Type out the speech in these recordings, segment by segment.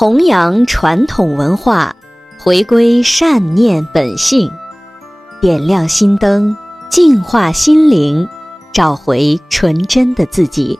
弘扬传统文化，回归善念本性，点亮心灯，净化心灵，找回纯真的自己。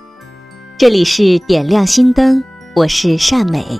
这里是点亮心灯，我是善美，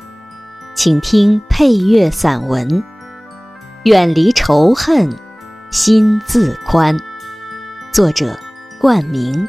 请听配乐散文：远离仇恨，心自宽。作者：冠名。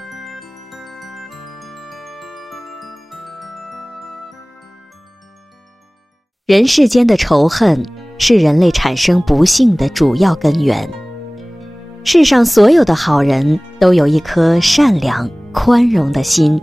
人世间的仇恨是人类产生不幸的主要根源。世上所有的好人都有一颗善良、宽容的心，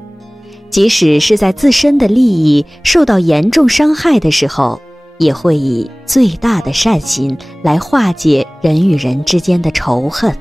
即使是在自身的利益受到严重伤害的时候，也会以最大的善心来化解人与人之间的仇恨。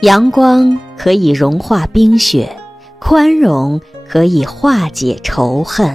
阳光可以融化冰雪，宽容可以化解仇恨。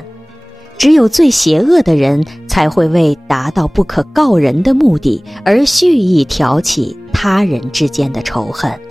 只有最邪恶的人才会为达到不可告人的目的而蓄意挑起他人之间的仇恨。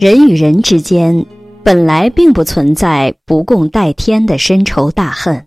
人与人之间本来并不存在不共戴天的深仇大恨，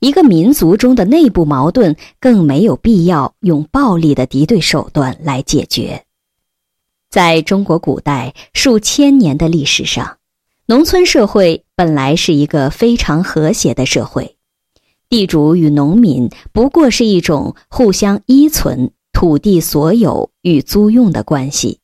一个民族中的内部矛盾更没有必要用暴力的敌对手段来解决。在中国古代数千年的历史上。农村社会本来是一个非常和谐的社会，地主与农民不过是一种互相依存、土地所有与租用的关系，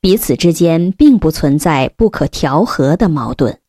彼此之间并不存在不可调和的矛盾。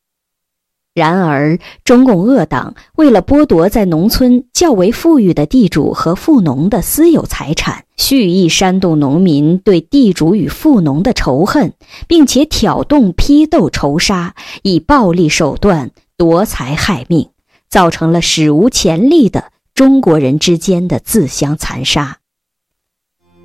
然而，中共恶党为了剥夺在农村较为富裕的地主和富农的私有财产，蓄意煽动农民对地主与富农的仇恨，并且挑动批斗仇杀，以暴力手段夺财害命，造成了史无前例的中国人之间的自相残杀。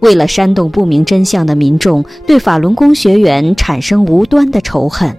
为了煽动不明真相的民众对法轮功学员产生无端的仇恨。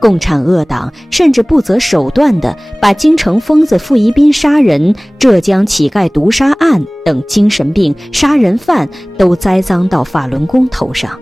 共产恶党甚至不择手段地把京城疯子傅宜宾杀人、浙江乞丐毒杀案等精神病杀人犯都栽赃到法轮功头上，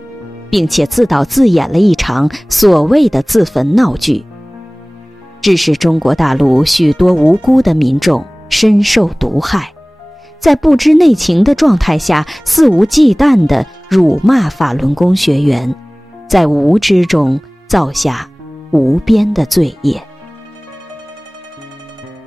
并且自导自演了一场所谓的自焚闹剧，致使中国大陆许多无辜的民众深受毒害，在不知内情的状态下肆无忌惮地辱骂法轮功学员，在无知中造下。无边的罪业。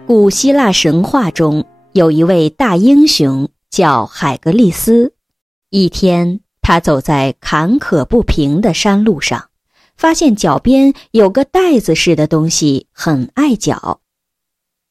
古希腊神话中有一位大英雄叫海格力斯。一天，他走在坎坷不平的山路上，发现脚边有个袋子似的东西，很碍脚。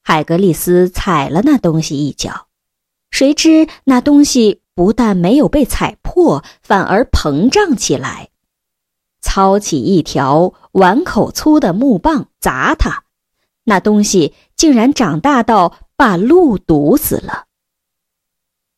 海格力斯踩了那东西一脚，谁知那东西不但没有被踩破，反而膨胀起来。操起一条碗口粗的木棒砸他，那东西竟然长大到把路堵死了。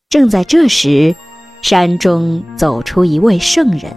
正在这时，山中走出一位圣人，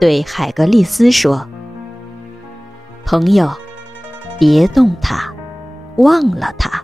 对海格力斯说：“朋友，别动它，忘了它，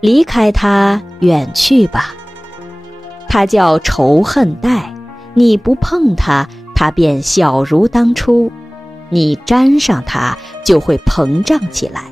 离开它远去吧。它叫仇恨带，你不碰它。”它便小如当初，你沾上它就会膨胀起来，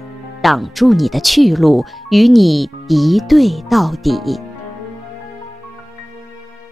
挡住你的去路，与你敌对到底。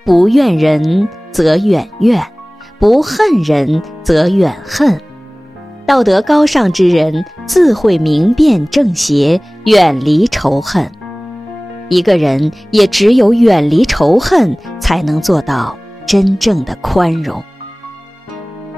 不怨人则远怨，不恨人则远恨。道德高尚之人自会明辨正邪，远离仇恨。一个人也只有远离仇恨，才能做到真正的宽容。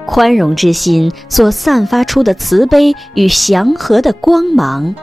宽容之心所散发出的慈悲与祥和的光芒，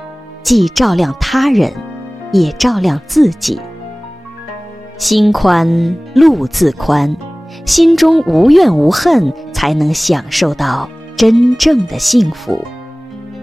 既照亮他人，也照亮自己。心宽路自宽，心中无怨无恨，才能享受到真正的幸福。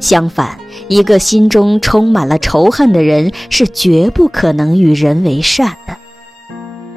相反，一个心中充满了仇恨的人，是绝不可能与人为善的。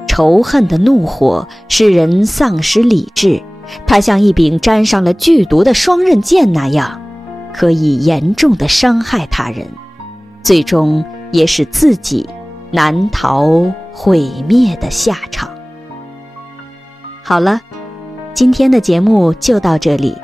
仇恨的怒火使人丧失理智。它像一柄沾上了剧毒的双刃剑那样，可以严重的伤害他人，最终也使自己难逃毁灭的下场。好了，今天的节目就到这里，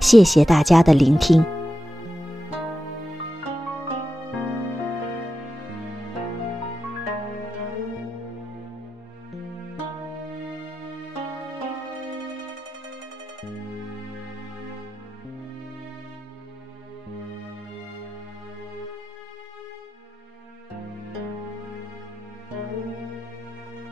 谢谢大家的聆听。